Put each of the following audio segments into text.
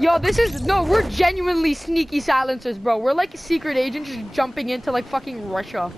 Yo, this is no, we're genuinely sneaky silencers, bro. We're like secret agents just jumping into like fucking Russia.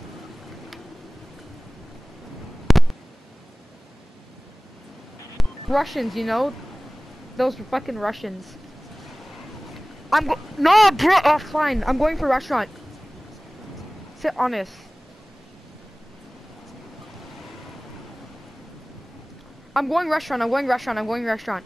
Russians, you know? Those fucking Russians. I'm go no, bro. Oh, fine. I'm going for restaurant. Sit honest. I'm going restaurant. I'm going restaurant. I'm going restaurant.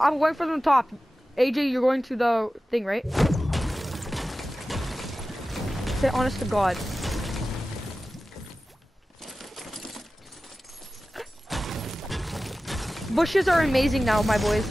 I'm going for the top. AJ, you're going to the thing, right? Say honest to God. Bushes are amazing now, my boys.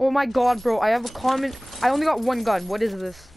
Oh my god, bro. I have a common... I only got one gun. What is this?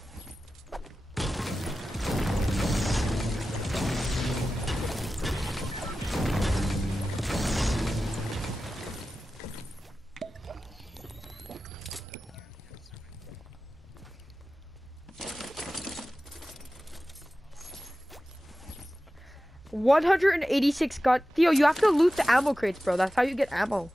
One hundred and eighty-six gun. Theo, you have to loot the ammo crates, bro. That's how you get ammo.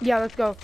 Yeah, let's go.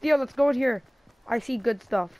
Theo, let's go in here. I see good stuff.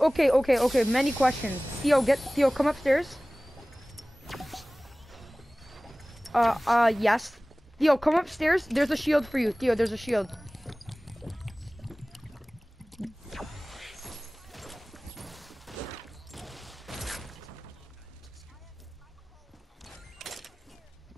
Okay, okay, okay. Many questions. Theo, get Theo, come upstairs. Uh, uh, yes. Theo, come upstairs. There's a shield for you. Theo, there's a shield.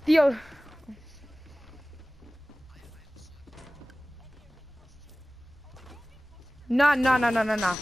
Theo. Nah, nah, nah, nah, nah, nah.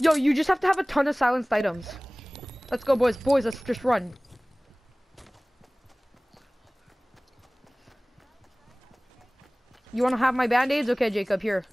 Yo, you just have to have a ton of silenced items. Let's go, boys. Boys, let's just run. You want to have my band-aids? Okay, Jacob, here.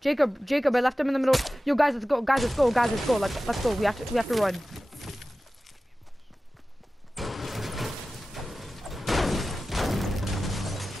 Jacob, Jacob, I left him in the middle. Yo, guys, let's go. Guys, let's go. Guys, let's go. Let's, let's go. We have to, we have to run.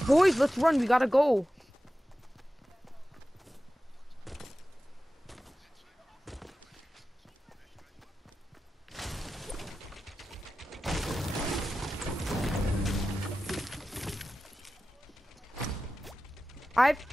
Boys, let's run. We gotta go. I've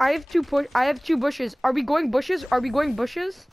I have two push I have two bushes. Are we going bushes? Are we going bushes?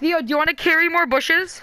Theo, do you want to carry more bushes?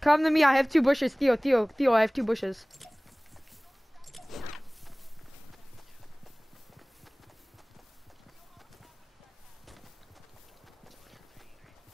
Come to me, I have two bushes. Theo, Theo, Theo, I have two bushes.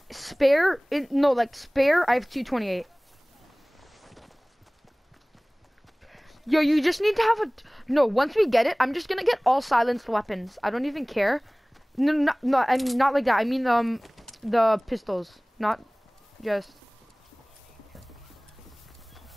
Spare, in, no, like spare, I have 228. Yo, you just need to have a... No, once we get it, I'm just gonna get all silenced weapons. I don't even care. No, no, no, I mean, not like that. I mean, um, the pistols. Not just...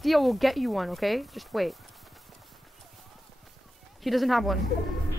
Theo will get you one, okay? Just wait. He doesn't have one.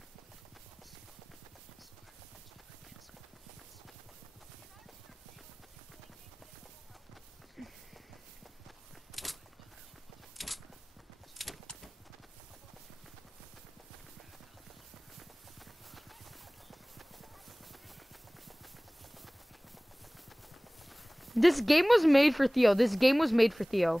This game was made for Theo. This game was made for Theo.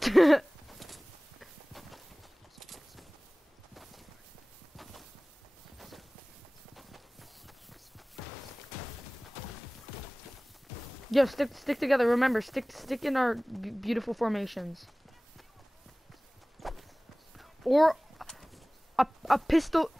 Yo, stick stick together. Remember, stick stick in our beautiful formations. Or a a pistol.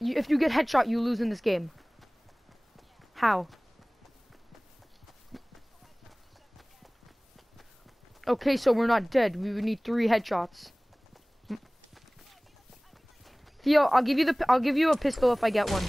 If you get headshot, you lose in this game. How? Okay, so we're not dead. We would need three headshots. Theo, I'll give you the I'll give you a pistol if I get one.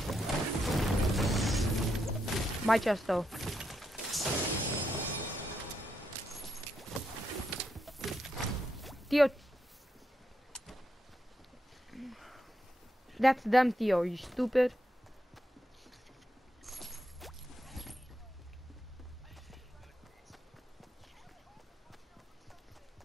My chest though. Theo. That's them, Theo. You stupid?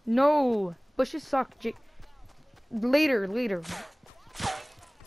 No. Bushes suck. J later, later.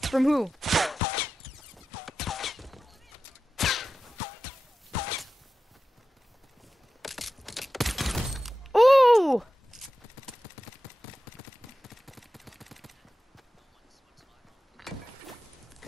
From who?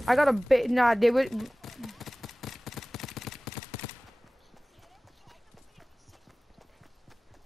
I got a bit. Nah, they would.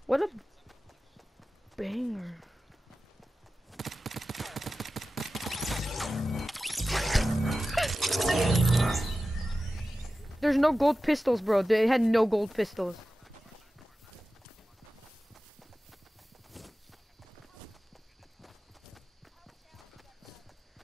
What a banger. There's no gold pistols, bro. They had no gold pistols.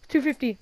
Two fifty.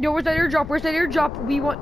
Yo, where's that airdrop? Where's that airdrop? We want,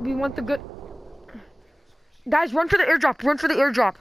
we want the good. Guys, run for the airdrop. Run for the airdrop.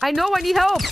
I know, I need help.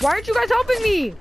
Why aren't you guys helping me?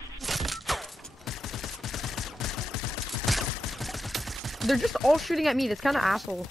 They're just all shooting at me. That's kind of asshole.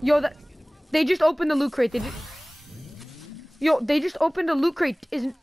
Yo, that they just opened the loot crate. They just, yo, they just opened a loot crate. Isn't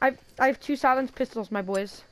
I've, I have two silenced pistols, my boys.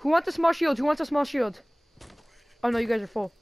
Who wants a small shield? Who wants a small shield? Oh no, you guys are full.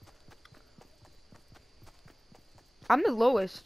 I'm the lowest.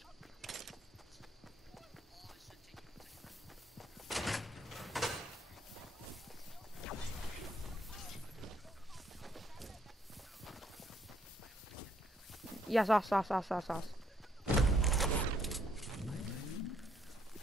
Yes, sauce, sauce, sauce, sauce, sauce.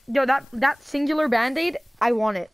Yo, that that singular band-aid, I want it.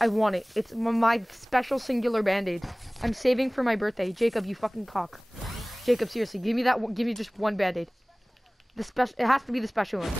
I want it. It's my special singular band-aid. I'm saving for my birthday. Jacob, you fucking cock. Jacob, seriously, give me that. Give me just one band-aid. The special. It has to be the special one.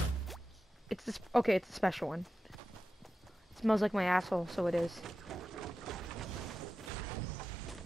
It's this. Okay, it's the special one. It smells like my asshole, so it is.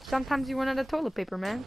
Sometimes you run out of toilet paper, man.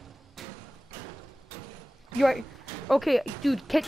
You're okay, dude. Can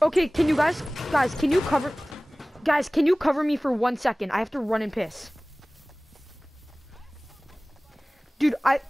okay? Can you guys, guys, can you cover? Guys, can you cover me for one second? I have to run and piss. Dude, I...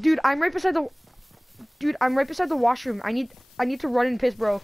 Dude, I'm right beside the... Dude, I'm right beside the washroom. I need... I need to run and piss, bro.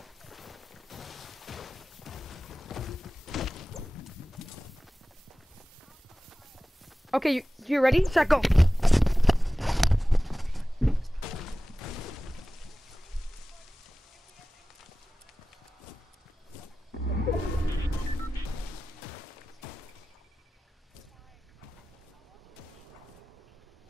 Okay, you, you ready? Set, go.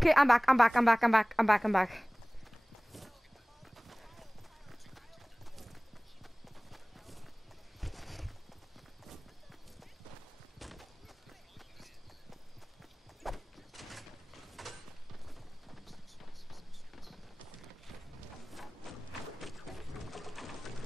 Okay, I'm back. I'm back. I'm back. I'm back. I'm back. I'm back.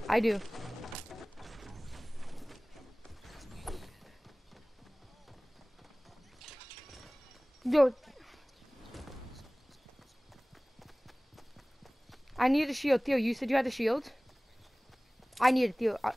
I do. Yo. I need a shield. Theo, you said you had a shield? I need it, Theo. I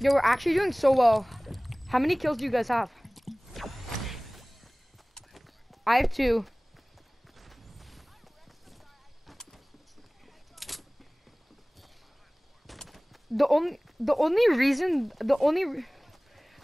Yo, we're actually doing so well. How many kills do you guys have? I have two. The only the only reason the only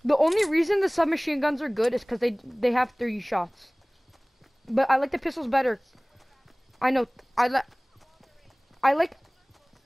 the only reason the submachine guns are good is because they they have three shots. But I like the pistols better. I know. I like. I like.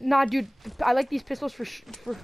Nah, dude. I like these pistols for for.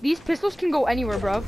These pistols can go anywhere, bro.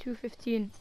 Two fifteen.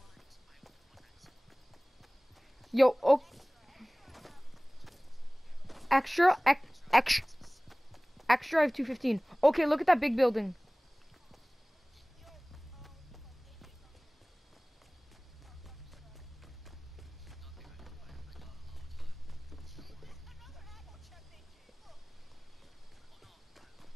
Yo, oh. Extra, ex, extra, extra. I have two fifteen. Okay, look at that big building.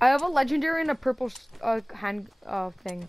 I have a legendary and a purple uh, hand uh thing.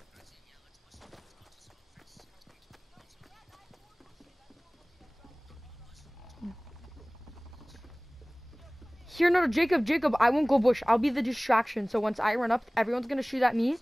Here, no, Jacob, Jacob, I won't go bush. I'll be the distraction. So once I run up, everyone's gonna shoot at me.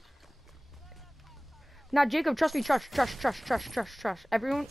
Now, Jacob, trust me, trust, trust, trust, trust, trust, trust. Everyone.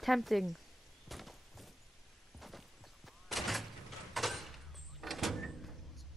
Tempting.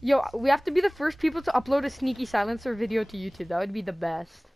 Yo, we have to be the first people to upload a sneaky silencer video to YouTube. That would be the best.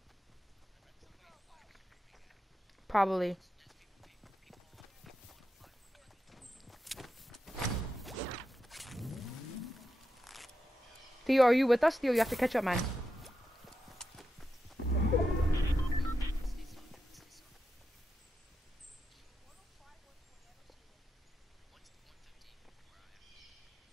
Probably. Theo, are you with us? Theo, you have to catch up, man.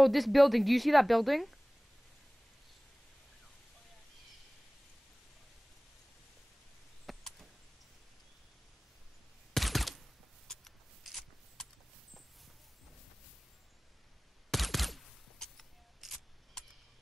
Oh, this building. Do you see that building?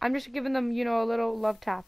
I'm just giving them, you know, a little love tap.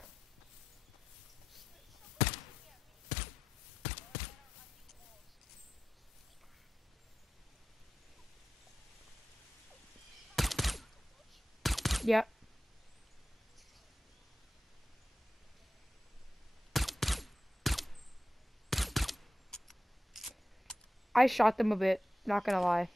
I shot them a bit, not gonna lie.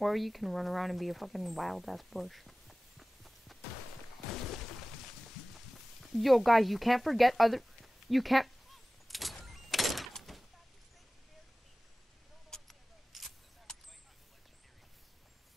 Or you can run around and be a fucking wild ass bush. Yo, guys, you can't forget other. You can't.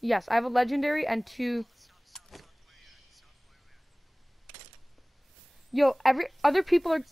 Yes, I have a legendary and two. Yo, every other people are.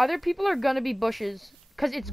Other people are gonna be bushes, cause it's.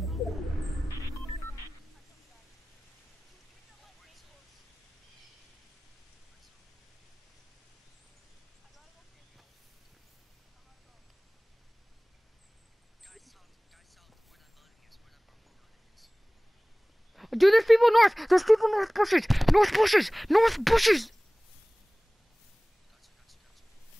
Dude, there's people north. There's people north bushes. North bushes. North bushes.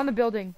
On the building.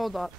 Hold up.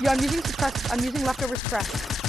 Yo, I'm using suppress. I'm using leftover suppress.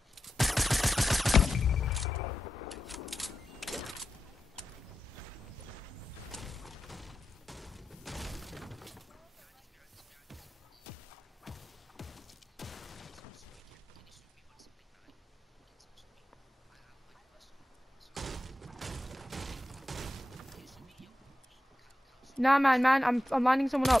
Nah, man, man, I'm I'm lining someone up.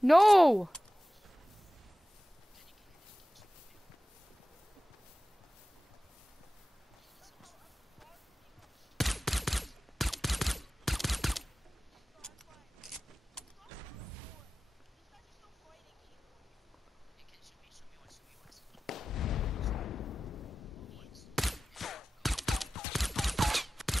No.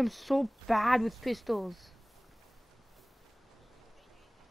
I'm so bad with pistols.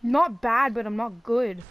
Not bad, but I'm not good.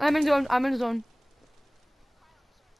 I'm in zone. I'm in zone.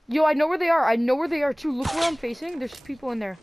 Yo, I know where they are. I know where they are too. Look where I'm facing. There's people in there.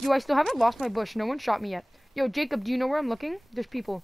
Yo, I still haven't lost my bush. No one shot me yet. Yo, Jacob, do you know where I'm looking? There's people.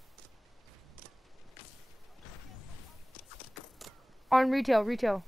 On retail, retail.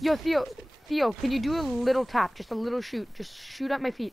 Yo, Theo, Theo, can you do a little tap? Just a little shoot. Just shoot at my feet.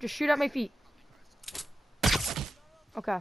Just shoot at my feet. Okay.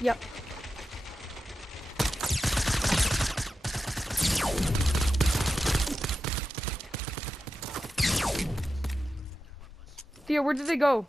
Yep. Theo, where did they go?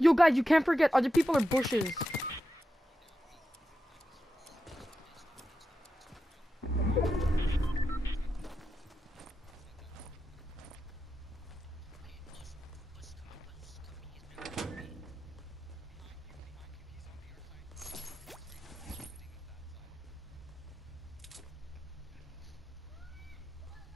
Yo, guys, you can't forget, other people are bushes.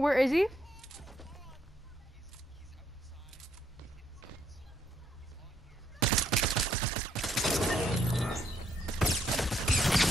Where is he?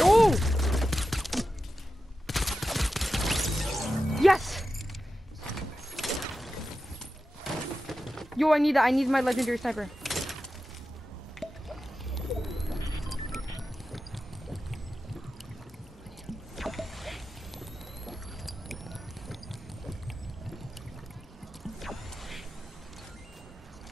Oh! Yes! Yo, I need that. I need my legendary sniper.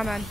Nah, man.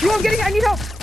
Yo, I'm getting, I need. Help,